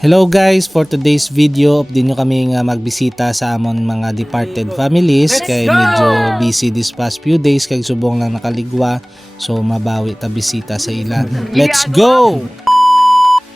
Hello guys, for today's video, update nyo kami nga magbisita sa amon mga departed families kay medyo busy this past few days kay subong lang nakaligwa so mabawi ta bisita sa ilan. Let's go!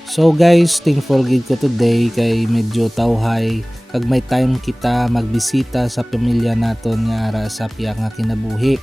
So guys, thankful gid ko today kay medyo tawhay kag may time kita magbisita sa pamilya naton nga ara sa piyak nga kinabuhi.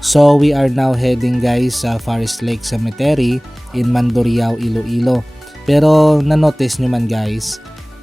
So we are now heading guys sa Forest Lake Cemetery in Mandurriao, Iloilo. Pero na-notice nyo man guys,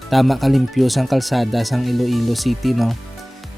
tama kalimpyos ang kalsada sang Iloilo City no.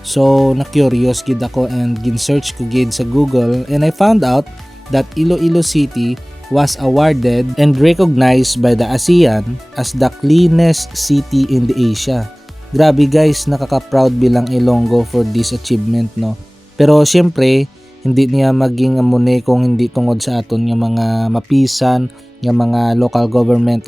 So na-curious gid ako and gin-search ko gid sa Google and I found out that Iloilo City was awarded and recognized by the ASEAN as the cleanest city in the Asia. Grabe guys, nakaka-proud bilang Ilonggo for this achievement no. Pero syempre, hindi niya maging amune kung hindi tungod sa aton nga mga mapisan nga mga local government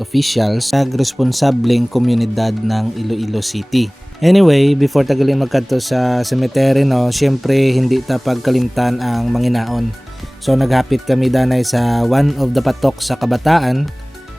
officials sa responsableng komunidad ng Iloilo City. Anyway, before tagalin magkadto sa cemetery no, syempre hindi ta pagkalimtan ang manginaon. So naghapit kami danay sa one of the patok sa kabataan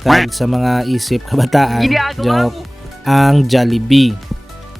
kag sa mga isip kabataan joke ang Jollibee.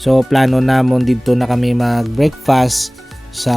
So plano namon dito na kami mag-breakfast sa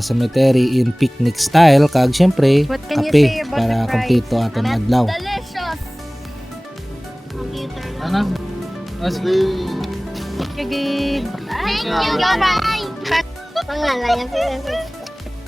cemetery in picnic style kag syempre What can you kape about para the fries? kompleto atong adlaw. Delicious! Ano? Thank you, bye! Pangalan niya si Francisco.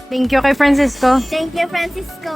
Thank you kay Francisco. Thank you, Francisco.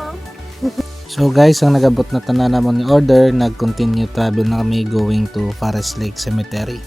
So guys, ang nagabot na tanan namon ni order, nag-continue travel na kami going to Forest Lake Cemetery.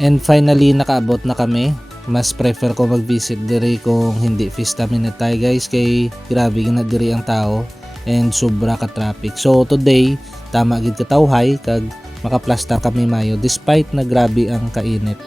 And finally, nakaabot na kami. Mas prefer ko mag-visit diri kung hindi Fiesta Minutay guys kay grabe na diri ang tao and sobra ka traffic. So today, tama gid katawhay kag makaplasta kami mayo despite na grabe ang kainit.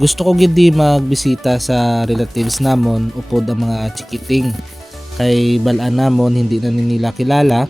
Gusto ko gid magbisita sa relatives namon upod ang mga chikiting. Kay balaan namon hindi na nila kilala.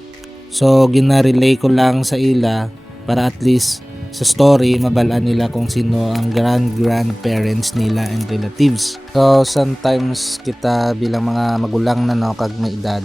So ginarelay ko lang sa ila para at least sa story mabalaan nila kung sino ang grand grandparents nila and relatives. So sometimes kita bilang mga magulang na no kag may edad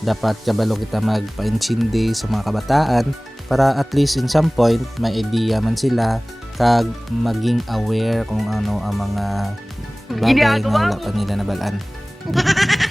dapat kabalo kita magpa-intindi sa mga kabataan para at least in some point may idea man sila kag maging aware kung ano ang mga bagay nga wala pa nila nabalaan.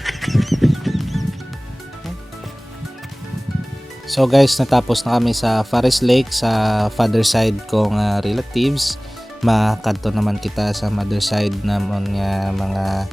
So guys, natapos na kami sa Forest Lake sa father side kong ah, relatives. Makadto naman kita sa mother side namon nga mga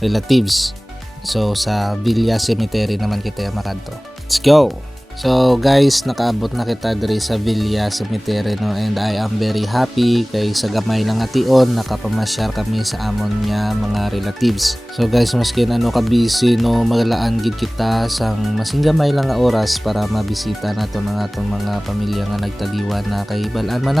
relatives. So sa Villa Cemetery naman kita makadto. Let's go! So guys, nakaabot na kita diri sa Villa Cemetery no? And I am very happy kay sa gamay lang ation nakapamasyar kami sa amon nga mga relatives. So guys, maski na ano ka busy no? Maglaan gid kita sang masing gamay lang nga oras para mabisita nato ng atong mga pamilya nga nagtaliwan na kay balaan man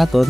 naton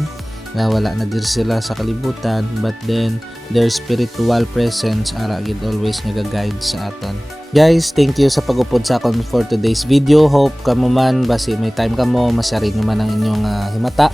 nga wala na dir sila sa kalibutan but then their spiritual presence ara gid always nga guide sa aton. Guys, thank you sa pagupod sa akon for today's video. Hope kamo man basi may time kamo masari nyo man ang inyong ah, himata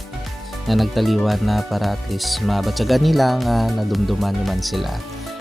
na nagtaliwan na para at least mabatyagan nila nga nadumduman nyo man sila.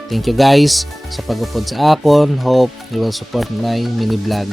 Thank you guys sa pagupod sa akon. Hope you will support my mini vlog.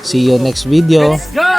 See you next video. Go!